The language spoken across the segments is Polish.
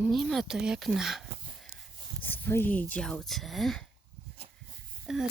Nie ma to jak na swojej działce.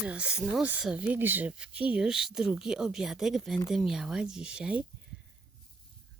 Rosną sobie grzybki. Już drugi obiadek będę miała dzisiaj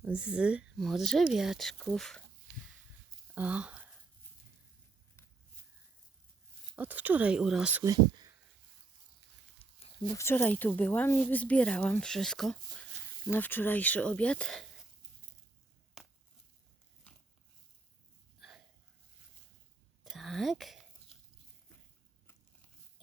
z modrzewiaczków. O. Od wczoraj urosły. Bo wczoraj tu byłam i wyzbierałam wszystko na wczorajszy obiad. Tak.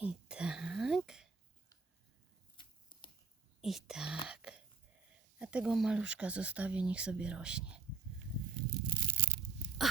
I tak. I tak. A tego maluszka zostawię, niech sobie rośnie. O,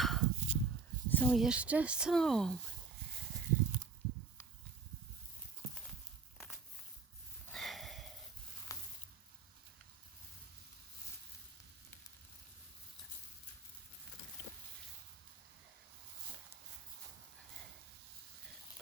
są jeszcze? Są.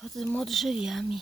Pod modrzewiami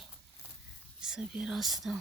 sobie rosną.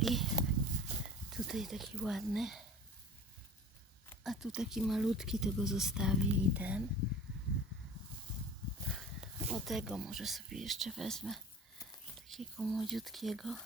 I tutaj taki ładny. A tu taki malutki, to go zostawię i ten. O tego może sobie jeszcze wezmę. Takiego młodziutkiego.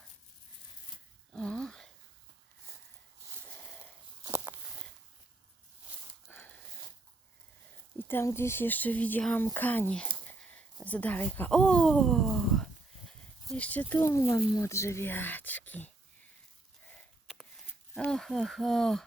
O. I tam gdzieś jeszcze widziałam kanie z daleka. O! Jeszcze tu mam modrzewiaczki. Och, och, och.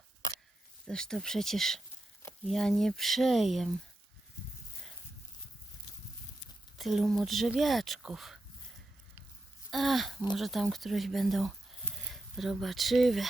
Zresztą przecież ja nie przejem tylu modrzewiaczków. A, może tam któreś będą robaczywe.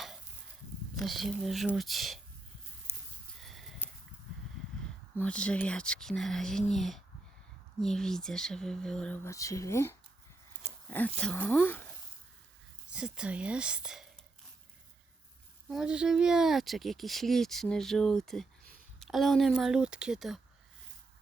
To się wyrzuci. Modrzewiaczki na razie nie, nie widzę, żeby był robaczywy. A to? Co to jest? Modrzewiaczek, jakiś liczny, żółty. Ale one malutkie, to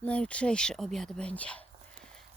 na jutrzejszy obiad będzie.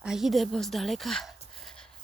A idę, bo z daleka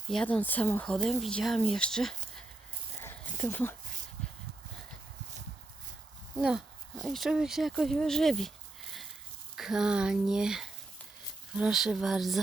jadąc samochodem widziałam jeszcze to... No i człowiek się jakoś wyżywi. Kanie, proszę bardzo,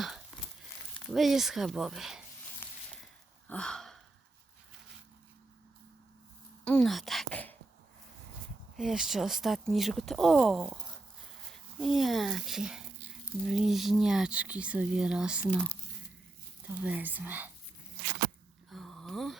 będzie schabowy. O. No tak. Jeszcze ostatni rzut. O! Jakie bliźniaczki sobie rosną. To wezmę. O!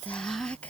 Tak.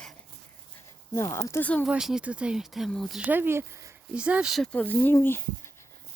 No, a to są właśnie tutaj te modrzewie i zawsze pod nimi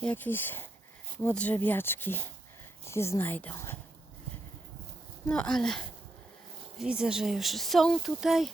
jakieś modrzewiaczki się znajdą. No ale widzę, że już są tutaj,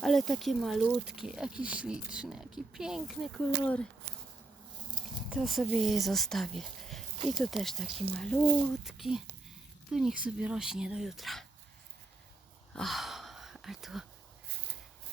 ale takie malutkie, jakie śliczne, jakie piękne kolory. To sobie je zostawię. I tu też taki malutki. Tu niech sobie rośnie do jutra. O, a tu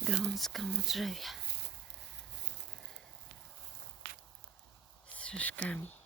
gałązka modrzewia. Z szyszkami.